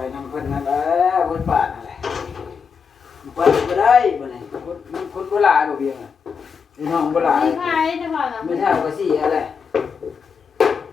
อยน้ำเพิ่นนั่นแหละบนป่านั่นแหละมันไปบ่ได้บ่นี่คนมันคนโบราณบ่เบียงอะพี่น้องโบราณมีใครจะพอนะไม่เท่าก็สิอะไร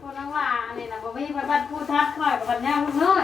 คนนังว่านี่นะบ่มีไปบ้านผู้ทัดคอยกับบ้านย่าลูกน้อย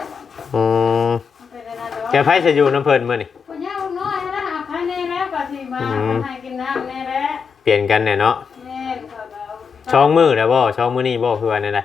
อืมมันเป็นอะไรเนาะแกไผจะอยู่น้ำเพิ่นมื้อนี่ผู้ย่าลูกน้อยนะหาใครแน่แล้วก็สิมาอืมให้กินน้ำแน่แล้วเปลี่ยนกันเนี่ยเนาะแน่เขาก็เอาช่องมือแล้วบ่ช่องมื้อนี้บ่คือว่าแนั่น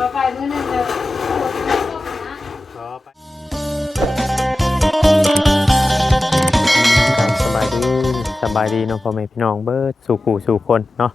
แล้วนะขอไปมื้อนึงเด้อปวดหัวตกนะครับสบายดีสบายดีเนาะพ่อแม่พี่น้องเบิดสู่กูสู่คนเนาะ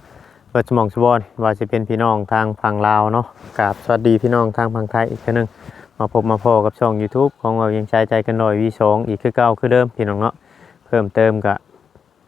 เบิดสมองสบอนว่าจะเป็นพี่น้องทางฝั่งลาวเนาะกับสวัสดีพี่น้องทางฝั่งไทยอีกเทื่อนึงมาพบมาพอกับช่อง YouTube ของเรายังใจใจกันหน่อยวีสองอีกคือเก่าคือเดิมพี่น้องเนาะเพิ่มเติมก็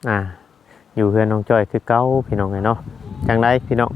อ่าอยู่เพื่อนน้องจ้อยคือเก่าพี่น้องไงเนาะจังไดพี่น้อง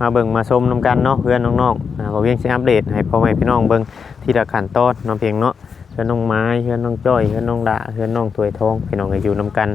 มาเบิ่งมาชมนํกันเนาะเพื่อนน้องๆอ่าบ่เวียงสิอัปเดตให้พ่อแม่พี่น้องเบิ่งทีละขั้นตอนน้องเพียงเนาะเพื่อนน้องไม้เพื่อนน้องจ้อยเพื่อนน้องดาเพื่อนน้องถวยทองพี่น้องก็อยู่นํกัน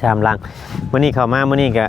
ชามลังมื้อนี้เข้ามามื้อนี้ก็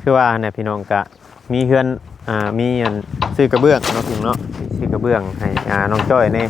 คือว่าเนี่ยพี่น้องก็มีเพื่อนอ่ามีอันซื้อกระเบื้องเนาะพี่น้องเนาะซื้อกระเบื้องให้อ่าน้องจ้อยนี่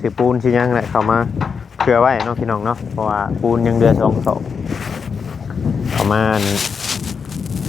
ซื้อปูนสิหยังแหละเข้ามาเพื่อไว้เนาะพี่น้องเนาะเพราะว่าปูนยังเดือสองเสาเข้ามาอัน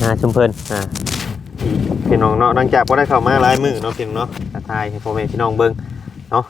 หาชุมเพลินอ่า พี่น้องเนาะหลังจากบ่ได้เข้ามาหลายมื้อเนาะพี่น้องเนาะทักทายให้พ่อแม่พี่น้องเบิ่งเนาะ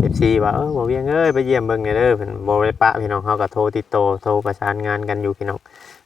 เอฟซีว่าเออบ่เวียงเอ้ยไปเยี่ยมเบิ่งหน่ยเด้อเพิ่นบ่ได้ปะพี่น้องเฮาก็โทรติดต่อโทรประสานงานกันอยู่พี่น้อง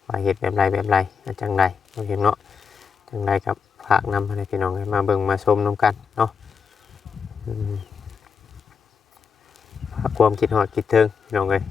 ว่าเฮ็ดแบบไรแบบไรจังไดโอเคเนาะจังไดครับฝากนำให้พี่น้องมาเบิ่งมาชมนํกันเนาะความคิดฮอดคิดถึงพี่น้องเอ้ย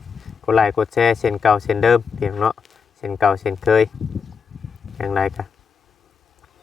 กดไลค์กดแชร์เช่นเก่าเช่นเดิมพี่น้องเนาะเช่นเก่าเช่นเคยจังไดกับ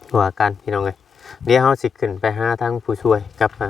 ก็ว่ากันพี่น้องเอ้ยเดี๋ยวเฮาสิขึ้นไปหาทางผู้ช่วยกับอ่า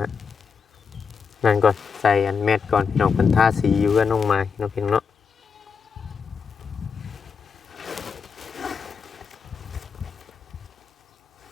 นั่นก่อนใส่อันเม็ดก่อนพี่น้องเป็นท่าสีอยู่กับน้องไม้น้องพี่น้องเนาะ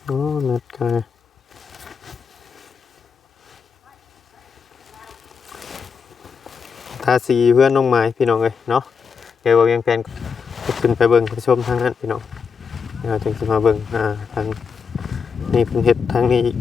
โอ้เม็ดกันท่าสีเพื่อนน้องไม้พี่น้องเลยเนาะเดี๋ยวเรายังแพนก็ขึ้นไปเบิ่งไปชมทางนั้นพี่น้องเดี๋ยวจะมาเบิ่งอ่าทาง นี่เพิ่งเห็ดทางนี้อีก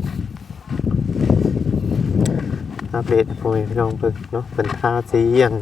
อัปเดตให้พ่อแม่พี่น้องเพิ่งเนาะเป็นท่าสีอย่าง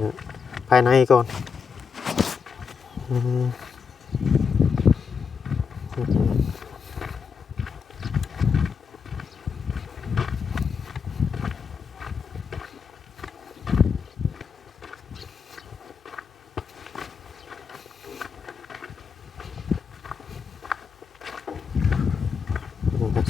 ภายในก่อน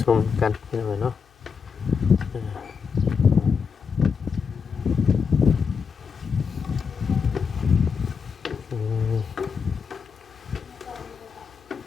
ชมกันพี่น้องเนาะ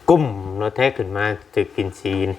กุ้มเราแทกขึ้นมาจะกินซีน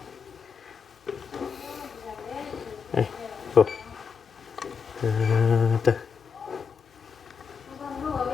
เอ้ยโอ้เออเตอะ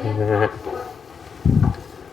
เออ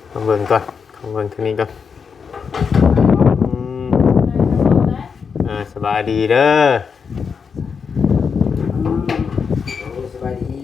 เอาเบิ่งก่อนเอาเบิ่งทางนี้ก่อนอืมอ่า สบายดีเด้อโอ้สบายดี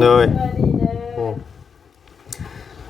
เลยโอ้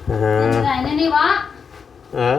เอเอออไหนนี่นี่วะเออ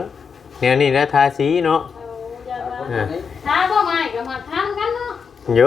เนี่ยนี่แหละทาสีเนาะเอาอย่าคนมานี้ถ้าบ่มาก็มาทำกันเนาะโย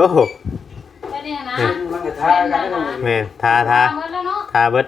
แค่นี้นะมันก็ทากันแล้วแม่นทาทาหมดแล้วเนาะทาเบิด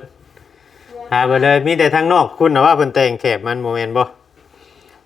หาไปเลยมีแต่ทางนอกคุณนะว่าเพิ่นแต่งแคบมันโมเมนบ่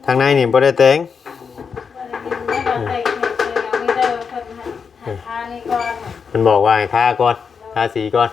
ทางในนี่บ่ได้แต่ง ก่อนเพิ่นบอกว่าให้ทาก่อนทาสีก่อน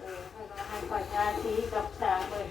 เออมันก็ให้ก่อนทาสีกับสางเลย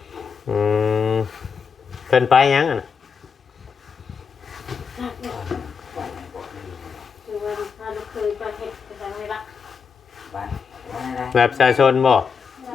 อืมเพิ่นไปยังอะน่ะคือว่าถ้าลูกเคยไปเฮ็ดก็ทำไม่ละบ้านบ้านอะไรแบบประชาชนบ่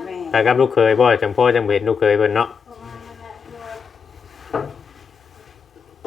แม่ไปกับลูกเคยบ่จังพ่อจังเห็นลูกเคยเพิ่นเนาะ ประมาณนั้นแหละด้วย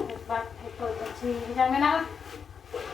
เฮ็ดบัตรให้เปิดบัญชีใช่ไหมนะ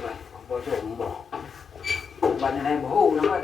บ้านของพ่อโจมบอก บ้านอะไรบ่ฮู้นะว่า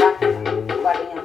บ้านอืมบ้านนี้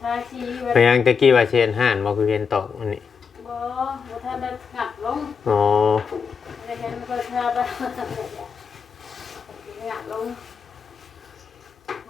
ทาสีไว้ไปยังตะกี้ว่าเชนห่านบ่คือเห็นตอกอันนี้บ่บ่ทันได้ขับลงอ๋อไม่ได้เห็นมันก็ทาไปงัดลง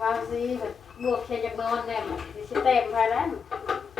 วางสีแบบบวกแค่จากนอนแน่มันสิเต็มไปแล้ว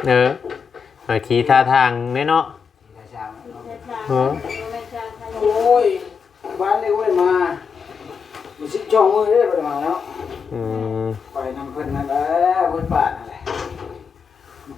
เออเออขี่ท่าทางแน่เนาะที่ทาง เนาะเออโอ้ยบ้านเลยเว้ยมามันสิจ้องมือได้บ่ได้มาเนาะอืมไปนำเพิ่นนั่นแหละเพิ่นป่านั่นแหละ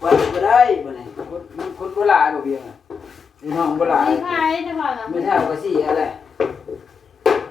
ไปบ่ได้บ่นี่คนมันคนโบราณบ่เบียงอะนี่น้องโบราณไม่ใช่จะก่อนนะไม่เท่าก็สิอะไร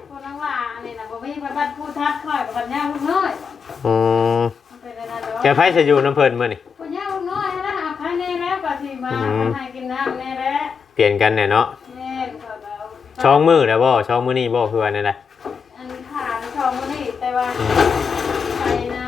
คนทั้งว่านี่นะผมไม่ไปบ้านผู้ทัดคอยกับบ้านย่าลูกน้อยอ๋อมันเป็นอะไรเนาะแกไผจะอยู่น้ำเพิ่นมื้อนี่คนย่าลูกน้อยนะหาใครแน่แล้วก็สิมาคนให้กินน้ำแน่แล้ว เปลี่ยนกันแน่เนาะแน่ก็แล้วช่องมือแล้วบ่ช่องมื้อนี้บ่คือว่าแนั่นแหละอันขาชองมันนี่แต่ว่าไปนะ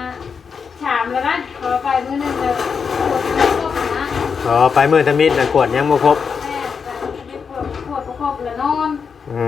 ฉามแล้วนะขอไปมื้อนึงเลยปวดครบนะอ๋อไปมื้อทมิดน่ะกวดยังบ่ครบแม่แต่ไม่ปวดปวดครบแล้วนอนอื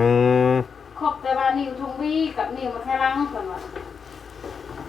มครบแต่ว่านิ้วทงวีกับนิ้วมาแค่ลังก่อนว่า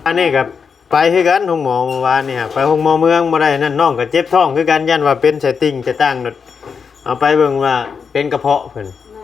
อันนี้ก็ไปคือกันห้องหมอเมื่อวานนี่ฮะไปห้องหมอเมืองบ่ได้นั่นน้องก็เจ็บท้องคือกันยันว่าเป็นไสติ่งจะตั้งนด เอาไปเบิ่งว่าเป็นกระเพาะเพิ่นแม่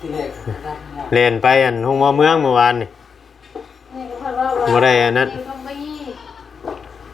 ที่แรกเล่นไปอันห้องหมอเมืองเมื่อวานนี่ นี่ก็เพราะว่าบ่ได้อันนั้นนิ้วทงวี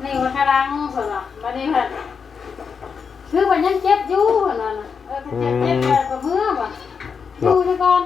นิ้วมาแค่ลังก่อนว่าบัดนี้ค่ะคือว่ายังเจ็บอยู่ก่อนว่าน่ะเออถ้าเจ็บเจ็บไปก็เมื่อว่ะดูซะก่อน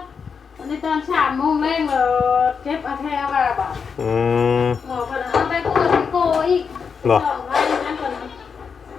อันนี้ตอนสามโมงแรงเราเจ็บอาแทว่าบ่ะอืม หมอก็เอาไปโกดโกอีกบ่ สองไว้นั่นก่อนนะ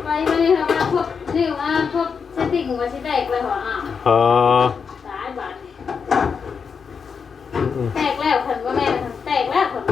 ไปไม่ได้ทำมาพวก นิ้วอะพวกเซตติ้งมาสิแตกเลยเหรออ้าวอ๋อสายบาดนี่แตกแล้วขันว่าแม่ขันแตกแล้วขัน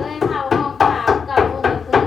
เลยเข้าห้องผ่าเก่ามือขึ้น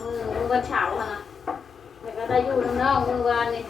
มือมือวันเฉาค่ะนะแต่ก็ได้อยู่น้องมือวานนี่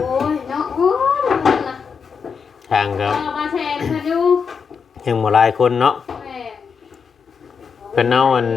โอ้ยน้องโอ้ยนะทางก็เอามาแทนเธออยู่ยังบ่หลายคนเนาะแม่ เพิ่นเอาอัน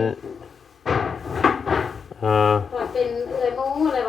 เอ่อ ก่อนเป็นเอ่ยมูอะไร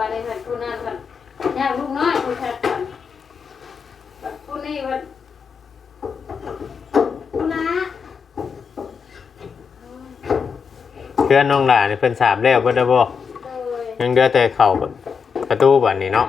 วะในขันคุณนั่นขันย่ากลูกน้อยคุณแทนขันแบบคุณนี่วันคุณนะเพื่อนน้องหลานนี่เพิ่นสามแล้วเพิ่นได้บ่โดยยังเหลือแต่เข้าประตูบัดนี้เนาะ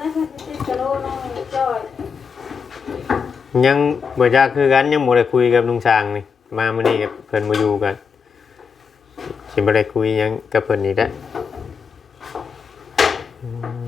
ด้แค่ติดกระโดดน้องจอย ยังบ่อยากคือกันยังบ่ได้คุยกับลุงช้างนี่มามื้อนี้กับเพิ่นบ่อยู่กันสิบ่ได้คุยหยังกับเพิ่นนี่แหละอืม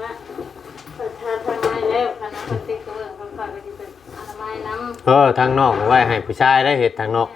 นะเปิดทางทางไม้แล้วคณะคนติดตัวคนคอยไปที่เป็นอนามัยน้ำเออทางนอกเอาไว้ให้ผู้ชายได้เฮ็ดทางนอก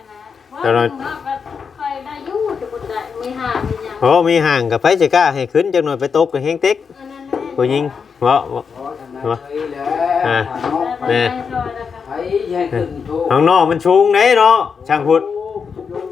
เพราะว่าก็คอยได้ยู่จะบุญได้ไม่ห่างไม่ยัง โอ้มีห่างกับไผสิกล้าให้ขึ้นจักหน่อยไปตบกับเฮงเต็กอันนั้นแหละผู้หญิงเว้าเว้าอ๋อทำได้เคยแล้วทางนอกแม่ไปให้ขึ้นโทรข้างนอกมันสูงเด้เนาะช่างพุทธ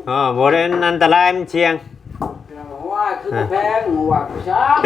เออบ่ได้อันตรายมันเชียงว่าคือแพงว่าผู้ชาย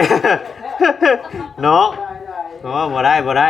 เนาะได้ได้เพราะว่าบ่ได้บ่ได้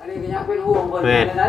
อันนี้ก็ยังเป็นห่วงเพิ่นเลยนะ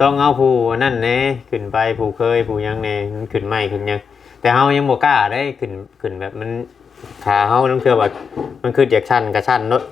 ต้องเอาผู้นั่นแหน่ขึ้นไปผู้เคยผู้หยังแหน่มันขึ้นไม่ขึ้นหยัง แต่เฮายังบ่กล้าได้ขึ้นขึ้นแบบมันขาเฮาต้องเชื่อว่ามันขึ้นจากชั้นกับชั้นเนาะ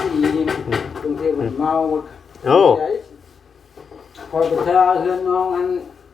สีนี่กรุงเทพมันเมาโอ้พอไปเจอเฮือนน้องอัน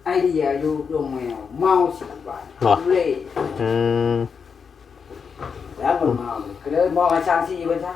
ไอเดียอยู่โรงแมวเมาสิบบาทเล่อืมแล้วมันเมาก็เลยบอกให้ช่างสีเพิ่นซะ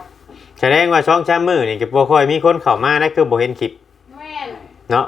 แสดงว่าช่องช้ำมือนี่ก็บ่ค่อยมีคนเข้ามาได้คือบ่เห็นคลิปแม่นเนาะ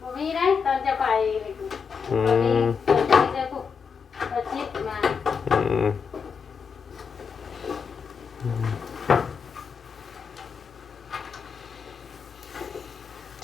ผมมีได้ตอนจะไปอืตอนนี้ม ตอนนี้เจอพวกอาชิตมา อืม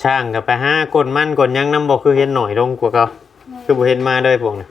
ช่างก็ไปหากดมันกดหยังนำบ่คือเห็นหน่อยลงกว่าเก่าคือบ่เห็นมาเลยพวกนี้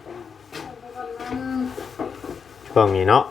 ช่วงนี้เนาะ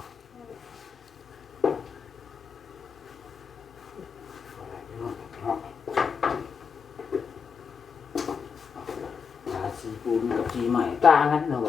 สีปูนกับสีใหม่ต่างกันเนาะ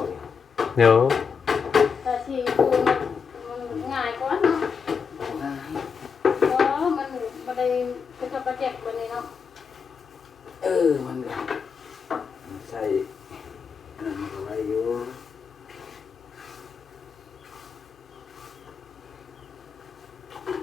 เดี๋ยวแต่ชีปูมันมันง่ายกว่าเนาะเพราะมันมันได้เป็นตัวประเจ็บวันนี้เนาะเออมันก็ใส่นั่นเอาไว้อยู่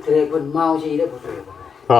เทเลเพิ่นเมาสิได้อบ่เทเลพอ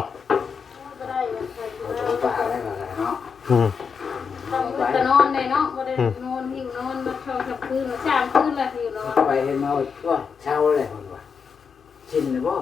ก็ได้ใส่บ่เทเลป่าได้ก็ได้เนาะอืมต้องจะนอนเลยเนาะบ่ได้นอนหิวนอนมาชอบกับคืนมาสามคืนละหิวนอนว่าเช่าอะไรคนว่าชินเลยบ่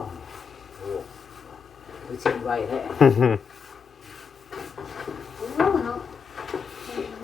โอ้คือชินไวแท้อ้เนาะ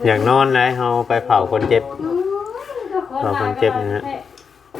อยากนอนเลยเฮาไปเผาคนเจ็บอืมก็คนเราคนเจ็บนะฮะ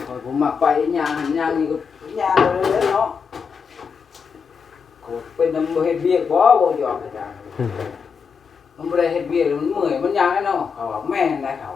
พอผมมาไปยางหันยางนี่ก็ยางเลยเนาะโคตรเป็นน้ำเฮ็ดเวียกบ่บ่ยอมอาจารย์มันบ่ได้เฮ็ดเวียกมันเมื่อยมันยางแน่เนาะเขาว่าแม่นได้เขา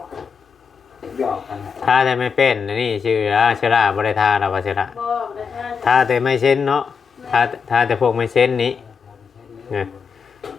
หยอกกันนะถ้าแต่ไม่เป็นอันนี่ชื่ออ่าชราบริทาเราว่าชราบ่ได้ทานถ้าแต่ไม่เช่นเนาะถ้าถ้าแต่พวกไม่เช่นนี้ เนี่ย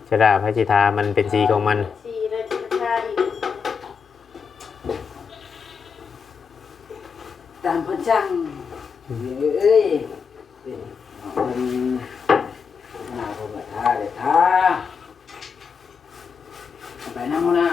ชราพระจิทามันเป็นสีของมันสีได้ที่ทาอีก ตามพันจังเอ้ยเป็นมันหน้าผมก็ท่าเลยท่าไปน้ำมันนะ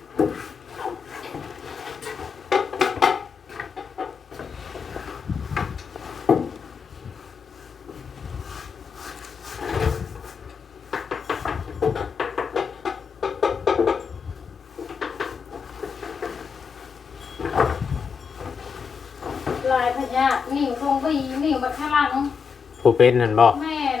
ผู้เป็นนั่นบอกแม่น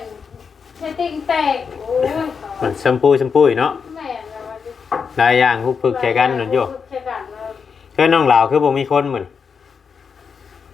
ใช้ติ่งแตกโอ้ยมันชมพูชมพูเนาะแม่นแล้วว่าสิหลายอย่างคุกพึกแค่กันหนุนอยู่ฝึกแค่กันเนาะเพื่อนน้องลาวคือบ่มีคนเหมือน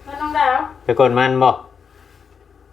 แล้วน้องดาวไปกดมันบอก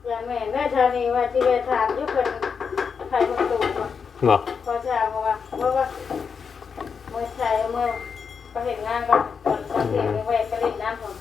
อย่าแม่นได้ชานีว่าที่เวทานอยุเป็นไทยประตูก่อนบอกพอชาเพราะว่าเพราะว่าเมื่อชายเมื่อไปเห็นงานก่อนตอนสังเกตไปไปเล่นน้ำผม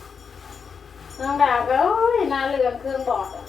น้องดาวก็โอ้ยหนาเหลืองเครื่องบอดอะ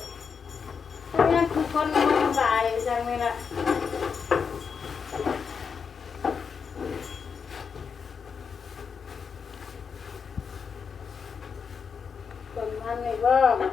นี่คือคนมันสบายจังเลยนะคนมันนี่ว่ามัน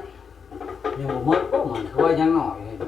ยังบ่หมดก็มันคือว่ายังหน่อยให้ดู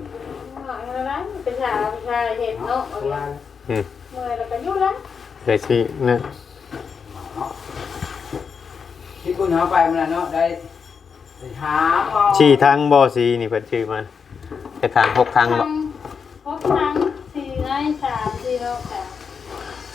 หน่อยอะไรเป็นชาเป็นชาเห็ดเนาะเอาอย่างเมื่อยแล้วก็ยุ่งละเดี๋ยวสินะเนาะที่คุณเอาไปมันน่ะเนาะได้ไปหาเอา ชี้ทางบ่อสีนี่เพิ่นชื่อมัน แต่ทางหกทางบ่พบทั้งสี่ในสามสี่โลค่ะ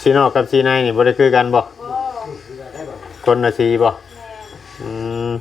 สีนอกกับสีในนี่บ่ได้คือกันบ่ก็ได้บ่คนละสีบ่แม่ อืม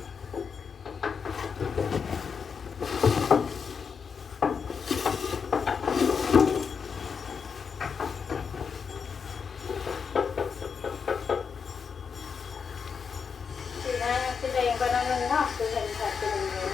สี่ในสีแดงไปนั่งนึงเนาะคือเห็นค่ะสีแดงเลย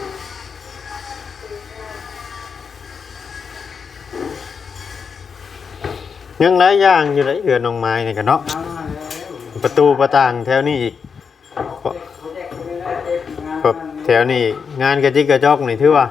สี่ใน ยังหลายอย่างอยู่เลยเอือนองไม้นี่กันเนาะประตูประต่างแถวนี้อีกแยกไปเรื่อยๆเด็กงานแบแถวนี้งานกระจิกกระจอกนี่ถือว่า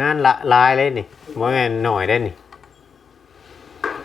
งานละลายเลยนี่บ่แม่นหน่อยได้นี่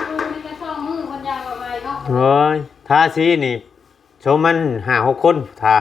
คือมีกระช่องมือคนยางมาไว้เนาะเฮ้ยทาสีนี่ชมมันหาหกคนทา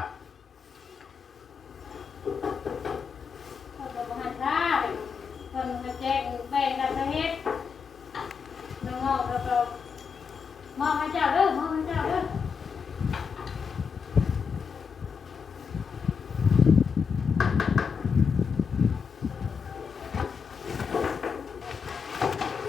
คนจะมาหาท่าคนจะแจ้งแบ่งกันจะเฮ็ดน้องๆแล้วก็มองให้เจ้าเด้อมองให้เจ้าเด้อ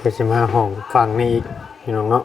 ก็สิมาห้องฝั่งนี้อีกพี่น้องเนาะ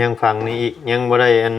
ยังฝั่งนี้อีกยังบ่ได้อัน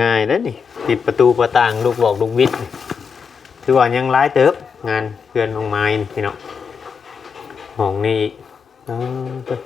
ง่ายเด้อนี่ปิดประตูประต่างลูกบอกลูกวิทย์ถือว่ายังหลายเติบงานเพื่อนของไม้พี่น้องห้องนี้อีกอ้าวเด้อ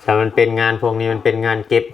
แต่มันเป็นงานพวกนี้มันเป็นงานเก็บ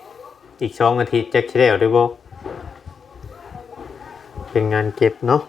อีกสองอาทิตย์จะได้หรือบ่เป็นงานเก็บเนาะ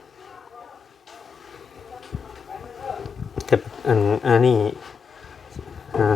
แต่อันอันนี้อ่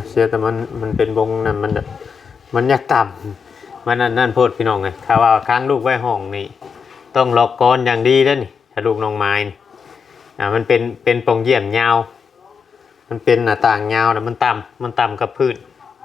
เชื่อแต่มันมันเป็นวงนั่นมันมันยากต่ำมันนั่นนั่นโพดพี่น้องไงถ้าว่าค้างลูกไว้ห้องนี่ต้องล็อกกอนอย่างดีแล้วนี่ถ้าลูกน้องไม้นี่อ่ามันเป็นเป็นปองเยี่ยมยาว มันเป็นหน้าต่างยาวแต่มันต่ำมันต่ำกับพื้น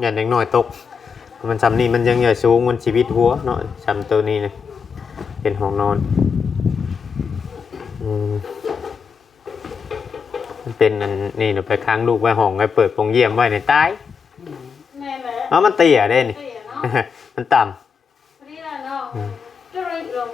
อย่างเด็กน้อยตก มันซ้ำนี่มันยังใหญ่สูงมันชีวิตหัวเนาะซ้ำตัวนี้เลยเป็นห้องนอนอืม มันเป็นอันนี่เดี๋ยวไปค้างลูกไว้ห้องไว้เปิดปองเยี่ยมไว้ในใต้แม่แหละอ๋อมันเตี้ยเด้นี่เตี้ยเนาะ มันต่พอดีละเนาะจะรีบลง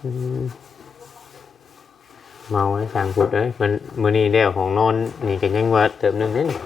ำอืมเมาไอ้สางพุดเอ้ยมันมือนี้เดียวของนอนนี่กันยังว่าเติมหนึงเด้นี่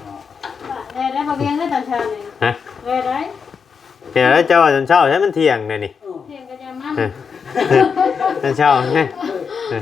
แม่ได้มาเบี้ยงได้ตอนเช้าเลยฮะแม่ได้เดี๋ยวแล้วเจ้าจนเช้าใช่มันเที่ยงเลยนี่เออเที่ยงก็จะมันเออจนเช้าไง เ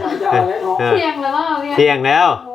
จ้าเจ้าแล้วเนาะเออเที่ยงแล้วว่าเวียเที่ยงแล้วโอ้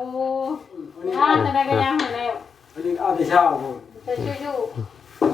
วันนี้ย่านจะได้ก็ย่างให้แล้ววันนี้เอาแต่เช้าพุ่นจะอยู่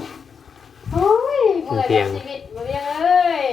ๆโอ้ยเมื่อยกับชีวิตบ่เวียงเอ้ย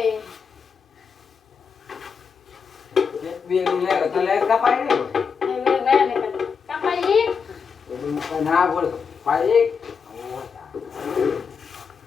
เฮ็ดเวียงนี่แหละก็ตะแลกกลับไปเลยในเรื่องแรกนี่ก็กลับไปอีกไปหาพุ่นไปอีกโอ้ยตาย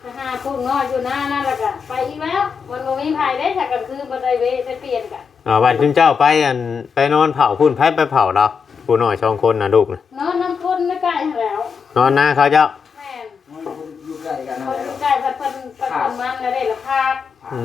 ไปหาพุ่งน้อยอยู่หน้านั่นแหละก็ไปอีกแล้วมันบ่มีไผได้ถ้ากันคือบ่ได้เวได้เปลี่ยนกันอ๋อวันคุณเจ้าไปอันไปนอนเผาพุ่นไผไปเผาเราผู้น้อยสองคนนะลูกนะนอนน้ำพ่นไม่ใกล้แล้ว นอนหน้าเขาเจ้าแม่นมันคนอยู่ใกล้กันนั่นคนแหละอยู่ใกล้เพิ่นเพิ่นเพิ่นเพิ่นมันแล้วได้ละภาคอื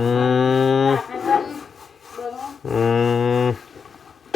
มภาคให้เพิ่นเบิ่งอืม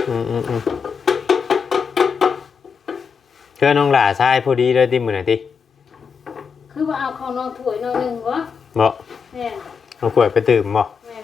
อืมอืมอืมเชื่อน้องหล่าชายพอดีเลยติมือไหนอยติ คือว่าเอาของน้องถ้วยน้องหนึงบ่บอกแม่นน้องขวดไปตื่มบอกแม่น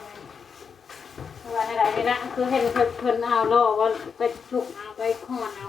ๆว่าอะไรนี่นะคือเห็นเพิ่นเพิ่นเอาล่อว่าไปฉุกเอาไปขอนเอา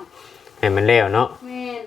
ให้มันแล้วเนาะแม่น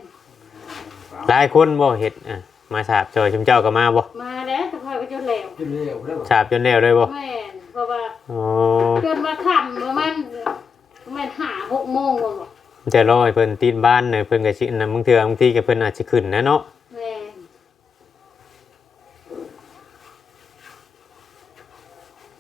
หลายคนบ่เห็ดอะมาสาบจอยชุมเจ้าก็มาบ่มาแล้วแต่ค่อยก็จะแล้วกินเร็วได้บ่สาบจนแล้วเลยบ่แม่นเพราะว่าโอ้จนมาค่ำประมาณประมาณห้าหกโมงบ่บอกมันจะรอให้เพิ่นตีนบ้านเนยเพิ่นก็สินะบางเทื่อบางทีก็เพิ่นอาจสิขึ้นนะเนาะ แม่น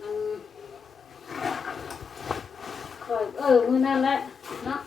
อืมค่อย เออมือนั้นแหละเนาะ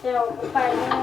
เจ้าไปเนาะ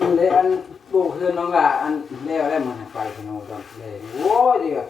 มันได้อันโบกคือน้องล่ะอันแล้วแล้วมันไปพนมตอนเลยโอ้ยเดี๋ยว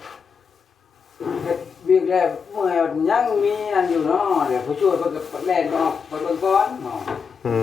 เฮ็ดเวียกแล้วเมื่อยยังมีอันอยู่เนาะเดี๋ยวผู้ช่วยเพิ่นก็แล่นออกไปเบิ่งก่อนเนาะอื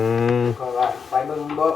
มก็ว่าไปเบิ่งบ่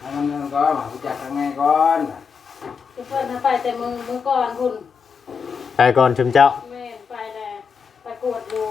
ให้มันนั่นก่อนรู้จักทางไงก่อนเพิ่นน่ะไปแต่มือมือก่อนพุ่นไปก่อนชุมเจ้าแม่นไปแล้วไปกวดดู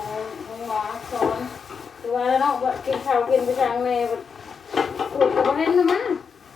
วาแล้วเนาะว่ากินข้าวกินไปทางแม่กวดก็บ่เห็นนะมั้ง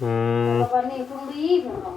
อืมเพราะว่านี่ทุ่งบีเพิ่นบอก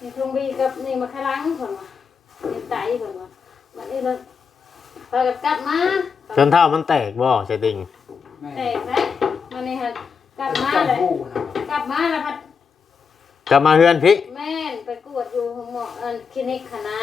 นี่ทุ่งบีกับนี่มะขะลังเพิ่นว่านี่ไตเพิ่นว่ามันนี่เราไปกับกลับมาจนเท่ามันแตกบ่ใช่ติงแม่แตกนะมันนี่ฮะกลับมาจังเลยผู้นะกลับมาแล้วพัดกลับมาเฮือนพี่ แม่นไปกวดอยู่หมออันคลินิกคณะ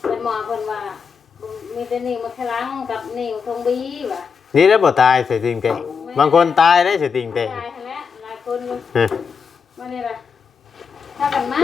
แต่หมอเพิ่นว่ามีแต่นี่มะขะลังกับนี่ทุ่งบีว่ะ นี่ได้บ่ตายใช่ติงเตะบางคนตายได้ใช่ติงเตะตายแล้วหลายคนอยู่เออมานี่ล่ะถ้ากันมา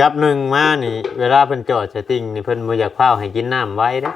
จับหนึ่งมานี่ เวลาเพิ่นจอดใช่ติงนี่เพิ่นบ่อยากพาให้กินน้ำไว้เด้อ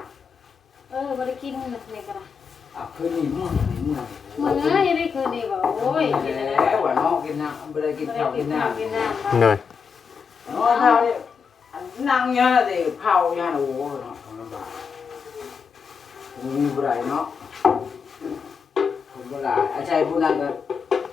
เออบ่ได้กินนี่ก็ได้อะคืนนี้มื้อนี้มื้อมื้อนี้ยังได้คืนนี้บ่โอ้ยกินอะไรแล้วว่าน้องกินน้ำบ่ได้กินข้าวกินน้ำกินน้ำหน่อยนอนเท่านี่อันนั่งอยู่นั่นน่ะสิเผาอยู่นั่นโอ้โหเนาะลำบากมีบ่ได้เนาะ ผมบ่ได้อาชัยผู้นั้นก็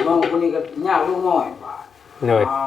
น้องผู้นี้ก็ยากลูกน้อยบาดหน่อยอ่า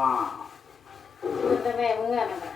แต่แม่มื้อนั้นน่ะ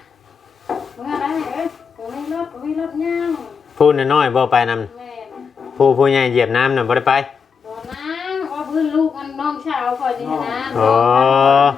มื้อนั้นเอ้ยก็ไม่รถก็ไม่รถย่างพูดน้อยๆบ่ไปนำแม่ผู้ผู้ใหญ่เหยียบน้ำน่ะบ่ได้ไป บ่นะว่าพื้นลูกมันน้องสาวคอยนี่นะอ๋อ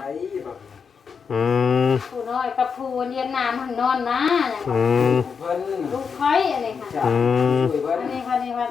ไอ้แบบอืมผู้น้อยกับผู้เรียนน้ำหันนอนนะอืมเพิ่นลูกค่อยอันนี้ค่ะจ้ะอืมช่วยเพิ่นอันนี้ค่ะนี่ค่ะ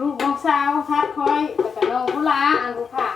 ลูกน้องสาวทัดค่อยแล้วก็น้องผู้ลาอันผู้ขา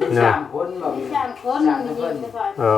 มีสามคนแบบมีนี้สามคนมียิงไปก่อนโอ้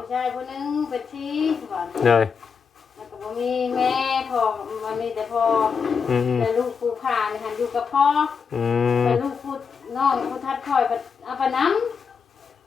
ผู้ชายคนนึงเป็นชี้ก่อนเลยแล้วก็บ่มีแม่พ่อมันมีแต่พ่ออืมแต่ลูกผู้ขานี่ค่ะอยู่กับพ่ออืมแต่ลูกผู้น้องผู้ทัดคอยไปเอาไปน้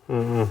อืมอืม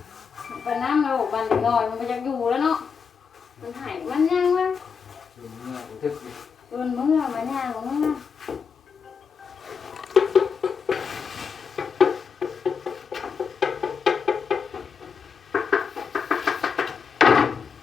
ำไปน้ำแล้วบันน้อยมันไปจะอยู่แล้วเนาะ มันหายมันยังวะทึกโดนเมื่อมันยังเมื่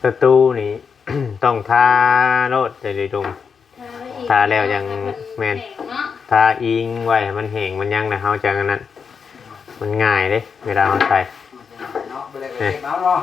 ประตูนี่ ต้องทาโลดแต่ดีดงทาแล้วยังแม่นเนาะทาอิงไว้ให้มันแห้งมันยังนะเฮาจังอันนั้น มันง่ายเด้เวลาเราใส่ เนาะไปเลยก็เก็บเอาเนาะ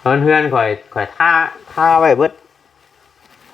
เพื่อนเพื่อนๆข่อยข่อยท่าท่าไว้เบิด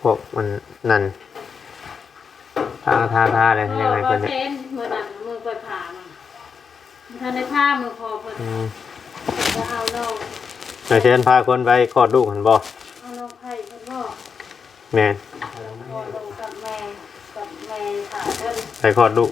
พวกมันนั่นท่าท่าท่าอะไรเอยังอไงพอเพิ่นเนี่ยเซนมือนั่นมือไปผ่ามันท่านในผ้ามือพอเพิ่นอืมจะเอาน้อง เดี๋ยวเชิญพาคนไปคลอดลูกหันบ่เอาน้องไผ่เพิ่นบอกแม่นพ่อลงกับแม่กับแม่ผ่าเพิ่นไปคลอดลูก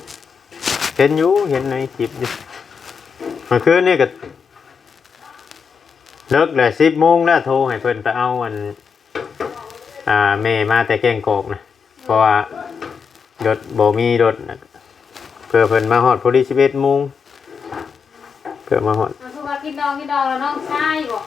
เห็นอยู่เห็นในคลิปอยู่เมื่อคืนนี่ก็เลิกเลยสิบโมงแล้วโทรให้เพิ่นไปเอาอัน อ่าแม่มาแต่แกงกอกนะเพราะว่ารถบ่มีรถน่ะเพื่อเพิ่นมาฮอดพอดีสิบเอ็ดโมงเพื่อมาฮอดอะคือว่ากินดองกินดองแล้วน้องชายบอก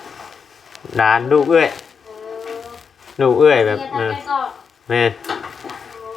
ร้านลูกเอ้ยเออลูกเอ้ยแบบเนี่ยเอแต่อแกก็แม่นโอ้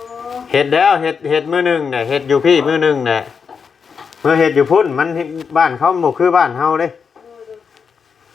เฮ็ดแล้วเฮ็ดเฮ็ดมื้อหนึงน่ะเฮ็ดอยู่พี่มื้อหนึงน่ะเมื่อเฮ็ดอยู่พุ่นมันเฮ็ดบ้านเขาบ่คือบ้านเฮาเด้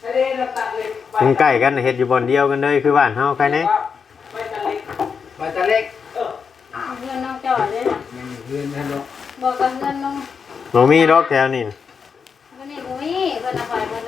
ไม่ได้เราตัดเหล็กไปมันใกล้กันน่ะเฮ็ดอยู่บ่อนเดียวกันเลยคือบ้านเฮาใครแน่ไปตัดเหล็กไปตัดเหล็กเออเพื่อนน้องจอยเลยนะมันอยู่เพื่อนนั่นเนาะบอกกับเพื่อนน้องบ่มีดอกแถวนี้น่ะวันนี้กูมีเพื่อนเอาไปหมด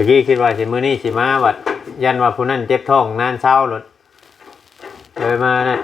แล้วเมื่อกี้คิดว่าสิมื้อนี้สิมาบัดยันว่าผู้นั้นเจ็บท้องนานเช้าโลดเลยมาน่ะ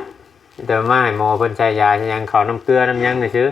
เดี๋ยวมาให้หมอเพิ่นใช้ยาใช้หยังเขาน้ำเกลือน้ำหยังน่ซื้อ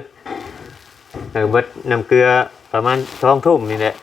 เออเบิดน้ำเกลือประมาณ2ทุ่มนี่แหละ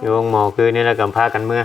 อยู่ห้องหมอคือนี่แหละกำพากันเมื่อ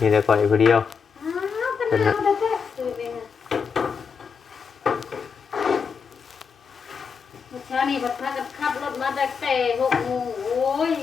นี่แต่ก่อยผู้เดียวอ้าวกันแล้วเด้อคือเป็นไงเมื่อเช้านี้บัดพากันขับรถมาแต่แต่หกโมงโอ้ย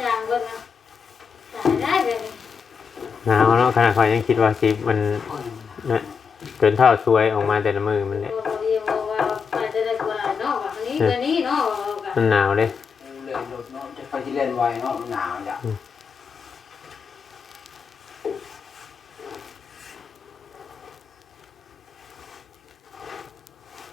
จางเบิดนะตายได้เลยนี่ หนาวเนาะขนาดข่อยยังคิดว่าสิมันเนี่ยเกินเท่าช่วยออกมาแต่ละมือมันเนี่ยโอ้เราเรียกว่าว่าไปจะได้กว่าเนาะว่าอันนี้อันนี้เนาะว่ากันมันหนาวเลยเลยรถเนาะจะไปที่เล่นไวเนาะมันหนาวจ้ะ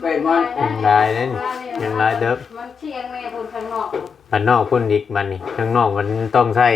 ไปมันยังลายเลยนี่ ยังลายเดิบมันเชียงแม่คนข้างนอกบันนอกพุ่นอีกบันนี่ข้างนอกมันต้องใช้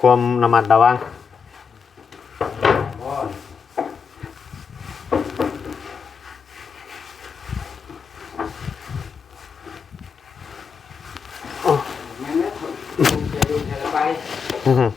ความระมัดระวังงั้นนะจะดูจะไปอื้อหือ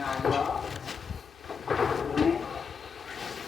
งานเนาะ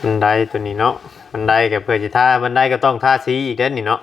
บันไดตัวนี้เนาะบันไดกับเพื่อจะท่าบันไดก็ต้องท่าสีอีกเด้นนี่เนาะ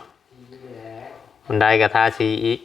บันได้ก็ท่าสีอีก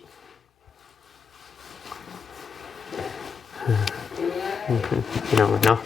พี่น้องเนาะ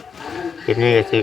คลิปนี้ก็สิ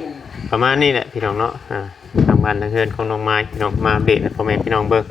ประมาณนี้แหละพี่น้องเนาะอ่าทางบ้านทางเฮือนของน้องไม้พี่น้องมาอัปเดตให้พ่อแม่พี่น้องเบิ่ง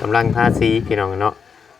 กำลังทาสีพี่น้องเนาะ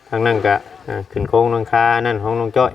ทางนั้นก็อ่าขึ้นโค้งนังคานั่นของน้องจ้อย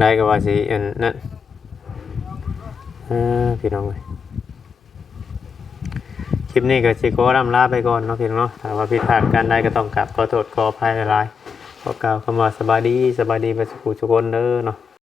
ได้ก็ว่าสิอันนั่นพี่น้องเอ้ย ลิปนี้ก็สิโก้รำลาไปก่อนเนาะพี่น้องเนาะถ้าว่าผิดพลาดกันได้ก็ต้องกลับขอโทษขออภัยหลายๆขอกล่าวคำว่าสบายดีสบายดีไปสุขสุขคนเด้อเนาะ